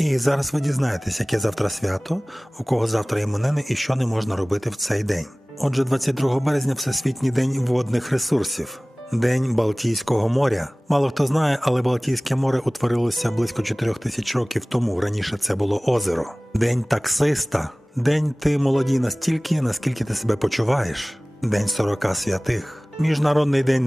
І зараз ви дізнаєтесь, яке завтра свято, у кого завтра іменини і що не можна робити в цей день. Отже, 22 березня Всесвітній день водних ресурсів. День Балтійського моря. Мало хто знає, але Балтійське море утворилося близько 4 тисяч років тому. Раніше це було озеро. День таксиста. День ти молодій настільки, наскільки ти себе почуваєш. День 40 святих. Міжнародний день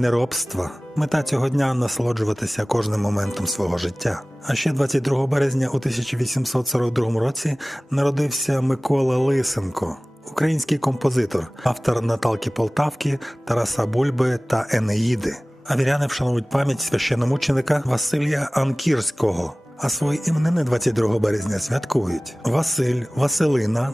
неробства. Мета цього дня насолоджуватися кожним моментом свого життя. А ще 22 березня у 1842 році народився Микола Лисенко, український композитор, автор Наталки Полтавки, Тараса Бульби та Енеїди. А віряни вшанують пам'ять священномученика Василія Анкірського. А свої іменини 22 березня святкують. Василь, Василина,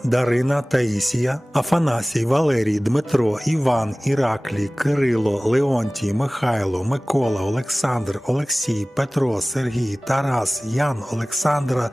Дарина, Таїсія, Афанасій, Валерій, Дмитро, Іван, Іраклій, Кирило, Леонтій, Михайло, Микола, Олександр, Олексій, Петро, Сергій, Тарас, Ян, Олександра,